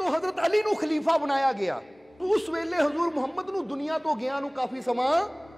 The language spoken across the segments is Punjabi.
ਜਦੋਂ ਹਜ਼ਰਤ ਅਲੀ ਨੂੰ ਖਲੀਫਾ ਬਣਾਇਆ ਗਿਆ ਉਸ ਵੇਲੇ ਹਜ਼ੂਰ ਮੁਹੰਮਦ ਨੂੰ ਦੁਨੀਆ ਤੋਂ ਗਿਆ ਨੂੰ ਕਾਫੀ ਸਮਾਂ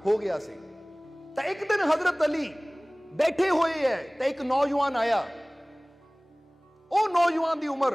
ਹੋ ਗਿਆ ਸੀ। ਤਾਂ ਇੱਕ ਦਿਨ ਹਜ਼ਰਤ ਅਲੀ ਬੈਠੇ ਹੋਏ ਹੈ, ਤਾਂ ਇੱਕ ਨੌਜਵਾਨ ਆਇਆ। ਉਹ ਨੌਜਵਾਨ ਦੀ ਉਮਰ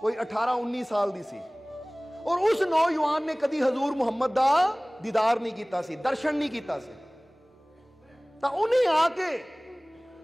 ਕੋਈ 18 19 ਸਾਲ ਦੀ ਸੀ। ਔਰ ਉਸ ਨੌਜਵਾਨ ਨੇ ਕਦੀ ਹਜ਼ੂਰ ਮੁਹੰਮਦ ਦਾ ਦੀਦਾਰ ਨਹੀਂ ਕੀਤਾ ਸੀ, ਦਰਸ਼ਨ ਨਹੀਂ ਕੀਤਾ ਸੀ। ਤਾਂ ਉਹਨੇ ਆ ਕੇ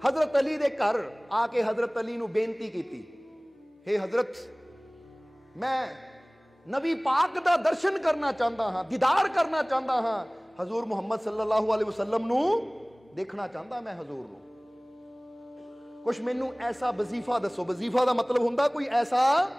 ਹਜ਼ਰਤ ਅਲੀ ਦੇ ਘਰ ਆ ਕੇ ਹਜ਼ਰਤ ਅਲੀ ਨੂੰ ਬੇਨਤੀ ਕੀਤੀ हे ਹਜ਼ਰਤ ਮੈਂ ਨਬੀ ਪਾਕ ਦਾ ਦਰਸ਼ਨ ਕਰਨਾ ਚਾਹੁੰਦਾ ਹਾਂ, ਦੀਦਾਰ ਕਰਨਾ ਚਾਹੁੰਦਾ ਹਾਂ। ਹਜ਼ੂਰ ਮੁਹੰਮਦ ਸੱਲੱਲਾਹੁ ਅਲੈਹਿ ਵਸੱਲਮ ਨੂੰ ਦੇਖਣਾ ਚਾਹੁੰਦਾ ਮੈਂ ਹਜ਼ੂਰ ਨੂੰ। ਕੁਛ ਮੈਨੂੰ ਐਸਾ ਵਜ਼ੀਫਾ ਦੱਸੋ। ਵਜ਼ੀਫਾ ਦਾ ਮਤਲਬ ਹੁੰਦਾ ਕੋਈ ਐਸਾ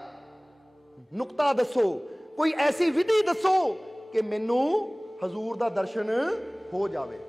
ਨੁਕਤਾ ਦੱਸੋ। ਕੋਈ ਐਸੀ ਵਿਧੀ ਦੱਸੋ ਕਿ ਮੈਨੂੰ ਹਜ਼ੂਰ ਦਾ ਦਰਸ਼ਨ ਹੋ ਜਾਵੇ।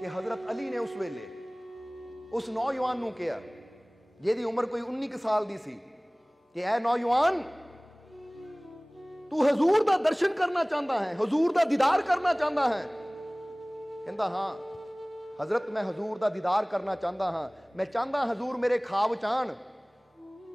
ਕਿ ਹਜ਼ਰਤ ਅਲੀ ਨੇ ਉਸ ਵੇਲੇ ਉਸ ਨੌਜਵਾਨ ਨੂੰ ਕਿਹਾ, ਜਿਹਦੀ ਉਮਰ ਕੋਈ 19 ਕੁ ਸਾਲ ਦੀ ਸੀ, ਕਿ ਐ ਨੌਜਵਾਨ ਤੂੰ ਹਜ਼ੂਰ ਦਾ ਦਰਸ਼ਨ ਕਰਨਾ ਚਾਹੁੰਦਾ ਹੈ, ਹਜ਼ੂਰ ਦਾ ਦੀਦਾਰ ਕਰਨਾ ਚਾਹੁੰਦਾ ਹੈ। ਕਹਿੰਦਾ, ਹਾਂ, ਹਜ਼ਰਤ, ਮੈਂ ਹਜ਼ੂਰ ਦਾ ਦੀਦਾਰ ਕਰਨਾ ਚਾਹੁੰਦਾ ਹਾਂ। ਮੈਂ ਚਾਹੁੰਦਾ ਹਜ਼ੂਰ ਮੇਰੇ ਖਾਬ ਚ ਆਣ।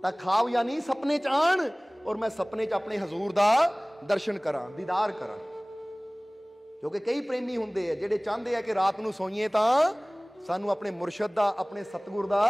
ਤਾਂ ਖਾਬ ਯਾਨੀ ਸੁਪਨੇ ਚ ਆਣ ਔਰ ਮੈਂ ਸੁਪਨੇ ਚ ਆਪਣੇ ਹਜ਼ੂਰ ਦਾ ਦਰਸ਼ਨ ਕਰਾਂ, ਦੀਦਾਰ ਕਰਾਂ। ਕਿਉਂਕਿ ਕਈ ਪ੍ਰੇਮੀ ਹੁੰਦੇ ਆ, ਜਿਹੜੇ ਚਾਹੁੰਦੇ ਆ ਕਿ ਰਾਤ ਨੂੰ ਸੋਈਏ ਤਾਂ ਸਾਨੂੰ ਆਪਣੇ ਮੁਰਸ਼ਦ ਦਾ, ਆਪਣੇ ਸਤਿਗੁਰ ਦਾ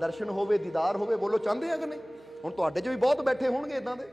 ਦਰਸ਼ਨ ਹੋਵੇ, ਦੀਦਾਰ ਹੋਵੇ। ਬੋਲੋ, ਚਾਹੁੰਦੇ ਆ ਕਿ ਨਹੀਂ? ਹੁਣ ਤੁਹਾਡੇ 'ਚ ਵੀ ਬਹੁਤ ਬੈਠੇ ਹੋਣਗੇ ਇਦਾਂ ਦੇ।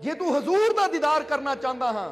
ਜੇ ਤੂੰ ਹਜ਼ੂਰ ਦਾ ਦੀਦਾਰ ਕਰਨਾ ਚਾਹੁੰਦਾ ਹਾਂ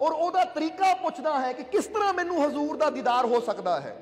ਔਰ ਉਹਦਾ ਤਰੀਕਾ ਪੁੱਛਦਾ ਹੈ ਕਿ ਕਿਸ ਤਰ੍ਹਾਂ ਮੈਨੂੰ ਹਜ਼ੂਰ ਦਾ ਦੀਦਾਰ ਹੋ ਸਕਦਾ ਹੈ,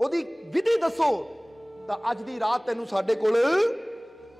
ਉਹਦੀ ਵਿਧੀ ਦੱਸੋ, ਤਾਂ ਅੱਜ ਦੀ ਰਾਤ ਤੈਨੂੰ ਸਾਡੇ ਕੋਲ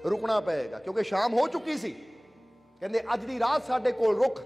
ਰੁਕਣਾ ਪਏਗਾ, ਕਿਉਂਕਿ ਸ਼ਾਮ ਹੋ ਚੁੱਕੀ ਸੀ। ਕਹਿੰਦੇ, ਅੱਜ ਦੀ ਰਾਤ ਸਾਡੇ ਕੋਲ ਰੁਕ।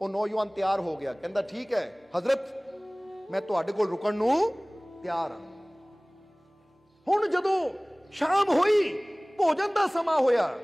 ਉਹ ਨੌਜਵਾਨ ਤਿਆਰ ਹੋ ਗਿਆ, ਕਹਿੰਦਾ, ਠੀਕ ਹੈ, ਹਜ਼ਰਤ, ਮੈਂ ਤੁਹਾਡੇ ਕੋਲ ਰੁਕਣ ਨੂੰ ਤਿਆਰ ਹਾਂ। ਹੁਣ ਜਦੋਂ ਸ਼ਾਮ ਹੋਈ, ਭੋਜਨ ਦਾ ਸਮਾਂ ਹੋਇਆ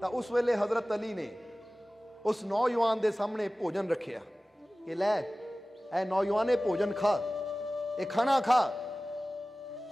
ਤਾਂ ਉਸ ਵੇਲੇ ਹਜ਼ਰਤ ਅਲੀ ਨੇ ਉਸ ਨੌਜਵਾਨ ਦੇ ਸਾਹਮਣੇ ਭੋਜਨ ਰੱਖਿਆ। ਕਿ ਲੈ, ਐ ਨੌਜਵਾਨੇ ਭੋਜਨ ਖਾ, ਇਹ ਖਾਣਾ ਖਾ।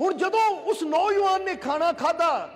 ਹੁਣ ਜਦੋਂ ਉਸ ਨੌਜਵਾਨ ਨੇ ਖਾਣਾ ਖਾਦਾ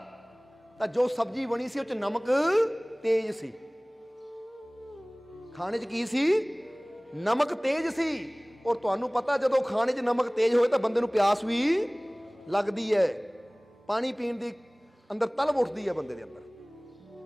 ਤਾਂ ਜੋ ਸਬਜ਼ੀ ਬਣੀ ਸੀ, ਉਹ ਚ ਨਮਕ ਤੇਜ਼ ਸੀ। ਖਾਣੇ 'ਚ ਕੀ ਸੀ? ਨਮਕ ਤੇਜ਼ ਸੀ। ਔਰ ਤੁਹਾਨੂੰ ਪਤਾ, ਜਦੋਂ ਖਾਣੇ 'ਚ ਨਮਕ ਤੇਜ਼ ਹੋਏ ਤਾਂ ਬੰਦੇ ਨੂੰ ਪਿਆਸ ਵੀ ਲੱਗਦੀ ਹੈ ਪਾਣੀ ਪੀਣ ਦੀ ਅੰਦਰ ਤਲਬ ਉੱਠਦੀ ਹੈ ਬੰਦੇ ਦੇ ਅੰਦਰ।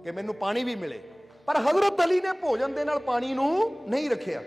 ਕਿ ਮੈਨੂੰ ਪਾਣੀ ਵੀ ਮਿਲੇ। ਪਰ ਹਜ਼ਰਤ ਅਲੀ ਨੇ ਭੋਜਨ ਦੇ ਨਾਲ ਪਾਣੀ ਨੂੰ ਨਹੀਂ ਰੱਖਿਆ।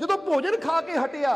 ਜਦੋਂ ਭੋਜਨ ਖਾ ਕੇ ਹਟਿਆ,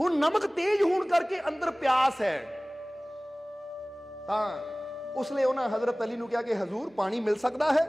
ਹੁਣ ਨਮਕ ਤੇਜ਼ ਹੋਣ ਕਰਕੇ ਅੰਦਰ ਪਿਆਸ ਹੈ। ਤਾਂ ਉਸ ਲਈ ਉਹਨਾਂ ਹਜ਼ਰਤ ਅਲੀ ਨੂੰ ਕਿਹਾ ਕਿ ਹਜ਼ੂਰ ਪਾਣੀ ਮਿਲ ਸਕਦਾ ਹੈ?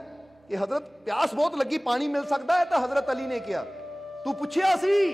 ਕਿ ਹਜ਼ਰਤ, ਪਿਆਸ ਬਹੁਤ ਲੱਗੀ, ਪਾਣੀ ਮਿਲ ਸਕਦਾ ਹੈ? ਤਾਂ ਹਜ਼ਰਤ ਅਲੀ ਨੇ ਕਿਹਾ, ਤੂੰ ਪੁੱਛਿਆ ਸੀ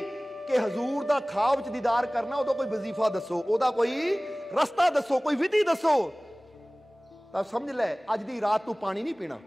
ਕਿ ਹਜ਼ੂਰ ਦਾ ਖਾਬ ਵਿੱਚ ਦੀਦਾਰ ਕਰਨਾ, ਉਹਦਾ ਕੋਈ ਵਜ਼ੀਫਾ ਦੱਸੋ, ਉਹਦਾ ਕੋਈ ਰਸਤਾ ਦੱਸੋ, ਕੋਈ ਵਿਧੀ ਦੱਸੋ? ਤਾਂ ਸਮਝ ਲੈ, ਅੱਜ ਦੀ ਰਾਤ ਤੂੰ ਪਾਣੀ ਨਹੀਂ ਪੀਣਾ।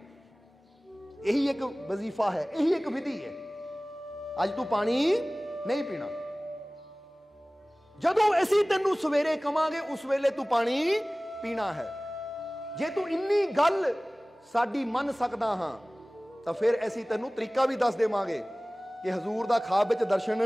ਇਹੀ ਇੱਕ ਵਜ਼ੀਫਾ ਹੈ, ਇਹੀ ਇੱਕ ਵਿਧੀ ਹੈ। ਅੱਜ ਤੂੰ ਪਾਣੀ ਨਹੀਂ ਪੀਣਾ। ਜਦੋਂ ਅਸੀਂ ਤੈਨੂੰ ਸਵੇਰੇ ਕਵਾਂਗੇ, ਉਸ ਵੇਲੇ ਤੂੰ ਪਾਣੀ ਪੀਣਾ ਹੈ। ਜੇ ਤੂੰ ਇੰਨੀ ਗੱਲ ਸਾਡੀ ਮੰਨ ਸਕਦਾ ਹਾਂ, ਤਾਂ ਫਿਰ ਅਸੀਂ ਤੈਨੂੰ ਤਰੀਕਾ ਵੀ ਦੱਸ ਦੇਵਾਂਗੇ ਕਿ ਹਜ਼ੂਰ ਦਾ ਖਾਬ ਵਿੱਚ ਦਰਸ਼ਨ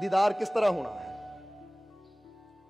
ਦੀਦਾਰ ਕਿਸ ਤਰ੍ਹਾਂ ਹੋਣਾ ਹੈ।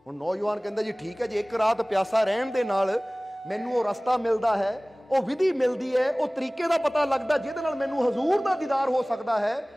ਹੁਣ ਨੌਜਵਾਨ ਕਹਿੰਦਾ ਜੀ, ਠੀਕ ਹੈ ਜੇ, ਇੱਕ ਰਾਤ ਪਿਆਸਾ ਰਹਿਣ ਦੇ ਨਾਲ ਮੈਨੂੰ ਉਹ ਰਸਤਾ ਮਿਲਦਾ ਹੈ, ਉਹ ਵਿਧੀ ਮਿਲਦੀ ਹੈ, ਉਹ ਤਰੀਕੇ ਦਾ ਪਤਾ ਲੱਗਦਾ, ਜਿਹਦੇ ਨਾਲ ਮੈਨੂੰ ਹਜ਼ੂਰ ਦਾ ਦੀਦਾਰ ਹੋ ਸਕਦਾ ਹੈ,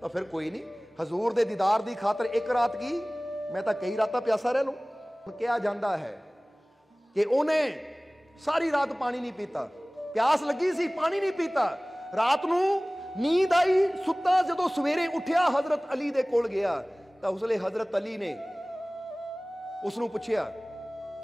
ਤਾਂ ਫਿਰ ਕੋਈ ਨਹੀਂ। ਹਜ਼ੂਰ ਦੇ ਦੀਦਾਰ ਦੀ ਖਾਤਰ ਇੱਕ ਰਾਤ ਕੀ? ਮੈਂ ਤਾਂ ਕਈ ਰਾਤਾਂ ਪਿਆਸਾ ਰਹਿ ਲੂੰ ਕਿਹਾ ਜਾਂਦਾ ਹੈ ਕਿ ਉਹਨੇ ਸਾਰੀ ਰਾਤ ਪਾਣੀ ਨਹੀਂ ਪੀਤਾ। ਪਿਆਸ ਲੱਗੀ ਸੀ, ਪਾਣੀ ਨਹੀਂ ਪੀਤਾ। ਰਾਤ ਨੂੰ ਨੀਂਦ ਆਈ, ਸੁੱਤਾ, ਜਦੋਂ ਸਵੇਰੇ ਉੱਠਿਆ, ਹਜ਼ਰਤ ਅਲੀ ਦੇ ਕੋਲ ਗਿਆ, ਤਾਂ ਉਸਲੇ ਹਜ਼ਰਤ ਅਲੀ ਨੇ ਉਸ ਨੂੰ ਪੁੱਛਿਆ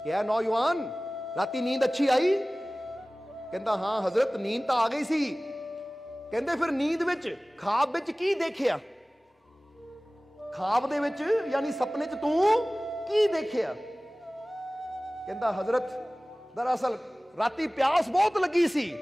ਕਿ ਇਹ ਨੌਜਵਾਨ ਰਾਤੀ ਨੀਂਦ ਅੱਛੀ ਆਈ? ਕਹਿੰਦਾ, ਹਾਂ, ਹਜ਼ਰਤ, ਨੀਂਦ ਤਾਂ ਆ ਗਈ ਸੀ। ਕਹਿੰਦੇ, ਫਿਰ ਨੀਂਦ ਵਿੱਚ, ਖਾਬ ਵਿੱਚ ਕੀ ਦੇਖਿਆ? ਖਾਬ ਦੇ ਵਿੱਚ, ਯਾਨੀ ਸੁਪਨੇ 'ਚ ਤੂੰ ਕੀ ਦੇਖਿਆ? ਕਹਿੰਦਾ, ਹਜ਼ਰਤ, ਦਰਅਸਲ ਰਾਤੀ ਪਿਆਸ ਬਹੁਤ ਲੱਗੀ ਸੀ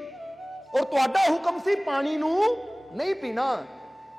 ਔਰ ਤੁਹਾਡਾ ਹੁਕਮ ਸੀ ਪਾਣੀ ਨੂੰ ਨਹੀਂ ਪੀਣਾ।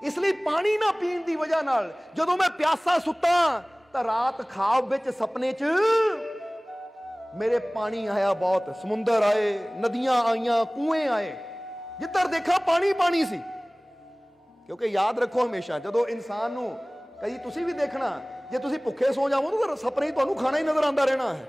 ਇਸ ਲਈ ਪਾਣੀ ਨਾ ਪੀਣ ਦੀ ਵਜ੍ਹਾ ਨਾਲ ਜਦੋਂ ਮੈਂ ਪਿਆਸਾ ਸੁੱਤਾ ਤਾਂ ਰਾਤ ਖਾਬ ਵਿੱਚ ਸੁਪਨੇ 'ਚ ਮੇਰੇ ਪਾਣੀ ਆਇਆ ਬਹੁਤ, ਸਮੁੰਦਰ ਆਏ, ਨਦੀਆਂ ਆਈਆਂ ਕੂਏ ਆਏ। ਜਿੱਧਰ ਦੇਖਾ ਪਾਣੀ ਪਾਣੀ ਸੀ। ਕਿਉਂਕਿ ਯਾਦ ਰੱਖੋ ਹਮੇਸ਼ਾ, ਜਦੋਂ ਇਨਸਾਨ ਨੂੰ ਕਈ ਤੁਸੀਂ ਵੀ ਦੇਖਣਾ, ਜੇ ਤੁਸੀਂ ਭੁੱਖੇ ਸੌ ਜਾਵੋ ਤਾਂ ਸੁਪਨੇ ਹੀ ਤੁਹਾਨੂੰ ਖਾਣਾ ਹੀ ਨਜ਼ਰ ਆਉਂਦਾ ਰਹਿਣਾ ਹੈ।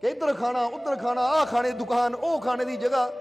ਕਿ ਇੱਧਰ ਖਾਣਾ, ਉੱਧਰ ਖਾਣਾ, ਆਹ ਖਾਣੇ ਦੀ ਦੁਕਾਨ, ਉਹ ਖਾਣੇ ਦੀ ਜਗ੍ਹਾ।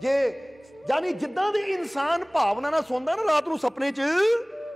ਜੇ ਯਾਨੀ ਜਿੱਦਾਂ ਦੀ ਇਨਸਾਨ ਭਾਵਨਾ ਨਾਲ ਸੌਂਦਾ ਨਾ, ਰਾਤ ਨੂੰ ਸੁਪਨੇ 'ਚ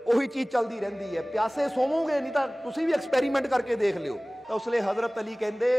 ਉਹੀ ਚੀਜ਼ ਚੱਲਦੀ ਰਹਿੰਦੀ ਹੈ। ਪਿਆਸੇ ਸੋਵੋਗੇ ਨਹੀਂ ਤਾਂ ਤੁਸੀਂ ਵੀ ਐਕਸਪੈਰੀਮੈਂਟ ਕਰਕੇ ਦੇਖ ਲਿਓ। ਤਾਂ ਉਸ ਹਜ਼ਰਤ ਅਲੀ ਕਹਿੰਦੇ,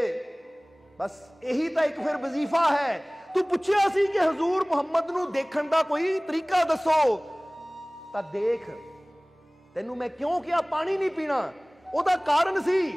ਬਸ ਇਹੀ ਤਾਂ ਇੱਕ ਫਿਰ ਵਜ਼ੀਫਾ ਹੈ। ਤੂੰ ਪੁੱਛਿਆ ਸੀ ਕਿ ਹਜ਼ੂਰ ਮੁਹੰਮਦ ਨੂੰ ਦੇਖਣ ਦਾ ਕੋਈ ਤਰੀਕਾ ਦੱਸੋ? ਤਾਂ ਦੇਖ, ਤੈਨੂੰ ਮੈਂ ਕਿਉਂ ਕਿਹਾ ਪਾਣੀ ਨਹੀਂ ਪੀਣਾ? ਉਹਦਾ ਕਾਰਨ ਸੀ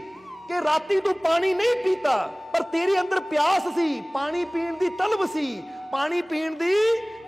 ਕਿ ਰਾਤੀ ਤੂੰ ਪਾਣੀ ਨਹੀਂ ਪੀਤਾ, ਪਰ ਤੇਰੇ ਅੰਦਰ ਪਿਆਸ ਸੀ, ਪਾਣੀ ਪੀਣ ਦੀ ਤਲਬ ਸੀ। ਪਾਣੀ ਪੀਣ ਦੀ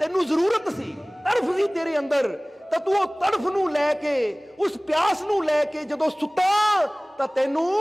ਤੈਨੂੰ ਜ਼ਰੂਰਤ ਸੀ। ਤਰਫ ਸੀ ਤੇਰੇ ਅੰਦਰ। ਤਾਂ ਤੂੰ ਉਹ ਤੜਫ ਨੂੰ ਲੈ ਕੇ, ਉਸ ਪਿਆਸ ਨੂੰ ਲੈ ਕੇ ਜਦੋਂ ਸੁੱਤਾ, ਤਾਂ ਤੈਨੂੰ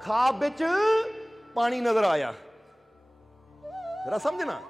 ਖਾਬ ਵਿੱਚ ਪਾਣੀ ਨਜ਼ਰ ਆਇਆ। ਜਰਾ ਸਮਝਣਾ,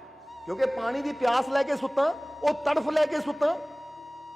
ਕਿਉਂਕਿ ਪਾਣੀ ਦੀ ਪਿਆਸ ਲੈ ਕੇ ਸੁੱਤਾ, ਉਹ ਤੜਫ ਲੈ ਕੇ ਸੁੱਤਾ,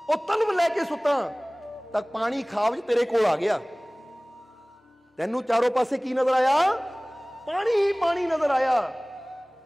ਉਹ ਤਲਬ ਲੈ ਕੇ ਸੁੱਤਾ, ਤਾਂ ਪਾਣੀ ਖਾਬ 'ਚ ਤੇਰੇ ਕੋਲ ਆ ਗਿਆ। ਤੈਨੂੰ ਚਾਰੋਂ ਪਾਸੇ ਕੀ ਨਜ਼ਰ ਆਇਆ? ਪਾਣੀ ਹੀ ਪਾਣੀ ਨਜ਼ਰ ਆਇਆ।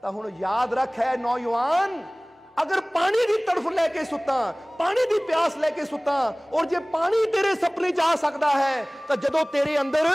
ਤਾਂ ਹੁਣ ਯਾਦ ਰੱਖ ਹੈ ਨੌਜਵਾਨ ਅਗਰ ਪਾਣੀ ਦੀ ਤੜਫ ਲੈ ਕੇ ਸੁੱਤਾ, ਪਾਣੀ ਦੀ ਪਿਆਸ ਲੈ ਕੇ ਸੁੱਤਾ, ਔਰ ਜੇ ਪਾਣੀ ਤੇਰੇ ਸੁਪਨੇ 'ਚ ਆ ਸਕਦਾ ਹੈ, ਤਾਂ ਜਦੋਂ ਤੇਰੇ ਅੰਦਰ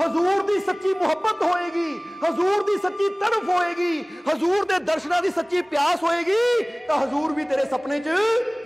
ਹਜ਼ੂਰ ਦੀ ਸੱਚੀ ਮੁਹੱਬਤ ਹੋਏਗੀ, ਹਜ਼ੂਰ ਦੀ ਸੱਚੀ ਤੜਫ ਹੋਏਗੀ, ਹਜ਼ੂਰ ਦੇ ਦਰਸ਼ਨਾਂ ਦੀ ਸੱਚੀ ਪਿਆਸ ਹੋਏਗੀ, ਤਾਂ ਹਜ਼ੂਰ ਵੀ ਤੇਰੇ ਸੁਪਨੇ 'ਚ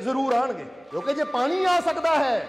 ਜ਼ਰੂਰ ਆਣਗੇ। ਕਿਉਂਕਿ ਜੇ ਪਾਣੀ ਆ ਸਕਦਾ ਹੈ,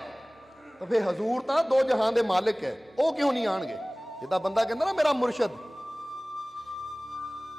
ਤਾਂ ਫੇ ਹਜ਼ੂਰ ਤਾਂ ਦੋ ਜਹਾਨ ਦੇ ਮਾਲਕ ਹੈ, ਉਹ ਕਿਉਂ ਨਹੀਂ ਆਣਗੇ? ਜਿੱਦਾਂ ਬੰਦਾ ਕਹਿੰਦਾ ਨਾ, ਮੇਰਾ ਮੁਰਸ਼ਦ,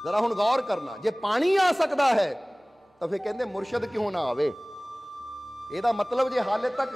ਜ਼ਰਾ ਹੁਣ ਗੌਰ ਕਰਨਾ, ਜੇ ਪਾਣੀ ਆ ਸਕਦਾ ਹੈ ਤਾਂ ਫਿਰ ਕਹਿੰਦੇ ਮੁਰਸ਼ਦ ਕਿਉਂ ਨਾ ਆਵੇ? ਇਹਦਾ ਮਤਲਬ ਜੇ ਹਾਲੇ ਤੱਕ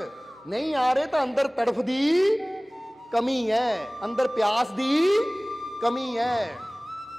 ਨਹੀਂ ਆ ਰਹੇ ਤਾਂ ਅੰਦਰ ਤੜਫ ਦੀ ਕਮੀ ਹੈ, ਅੰਦਰ ਪਿਆਸ ਦੀ ਕਮੀ ਹੈ।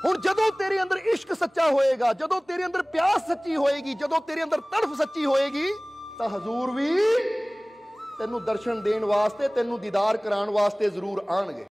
ਹੁਣ ਜਦੋਂ ਤੇਰੇ ਅੰਦਰ ਇਸ਼ਕ ਸੱਚਾ ਹੋਏਗਾ, ਜਦੋਂ ਤੇਰੇ ਅੰਦਰ ਪਿਆਸ ਸੱਚੀ ਹੋਏਗੀ, ਜਦੋਂ ਤੇਰੇ ਅੰਦਰ ਤੜਫ ਸੱਚੀ ਹੋਏਗੀ, ਤਾਂ ਹਜ਼ੂਰ ਵੀ ਤੈਨੂੰ ਦਰਸ਼ਨ ਦੇਣ ਵਾਸਤੇ, ਤੈਨੂੰ ਦੀਦਾਰ ਕਰਾਉਣ ਵਾਸਤੇ ਜ਼ਰੂਰ ਆਣਗੇ